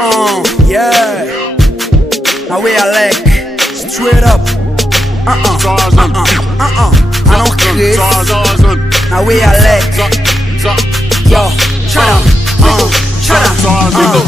Uh, yeah. Now way I like, straight up. Uh uh, uh uh, uh uh. I don't Chris. Now way I like, yo, shut up, uh, shut up. Uh.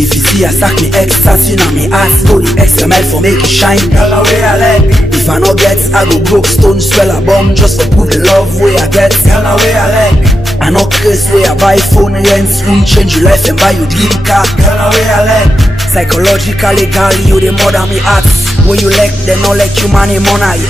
If you see a sack me ecstasy on me ass, go the extra for make it shine. Girl, way I like. If I no get, I go broke stone swell a bomb just to prove the love way I get. Girl, way I like. I no craze way I buy phone rent, screen change your life and buy you dream car. Girl, way I like. Psychologically, girl, you the mother me ass. When you like, they no like you money, money you.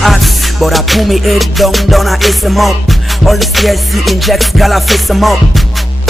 But I pull me head down, down, I ace them up. All the stairs, injects, girl, I face them up.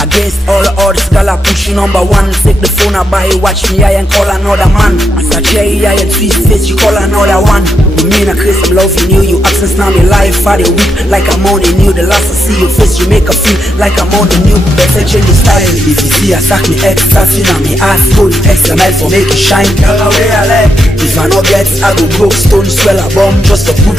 Against all odds, girl, I push you number one. Take the phone, I buy watch me, I ain't call another man. As I cherry, I twist face, you call another one. You mean I Chris, I'm loving you. You absence now, me life for the week. Like I'm on the new. The last I see your face, you make a feel like I'm on the new. Better change the style. If you see, I sack me ecstasy, now me ass, go the extra mile for make it shine. Girl, away I like. If I no get, I go broke stone, swell a bomb just to prove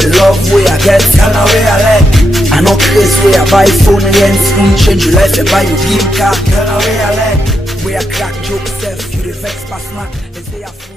the love way I get. Girl, away I like. I no craze way I buy phone rent, screen change your life and buy you dream car. Girl, away I like. Way I crack joke self, you the vex pass man. They say I fool.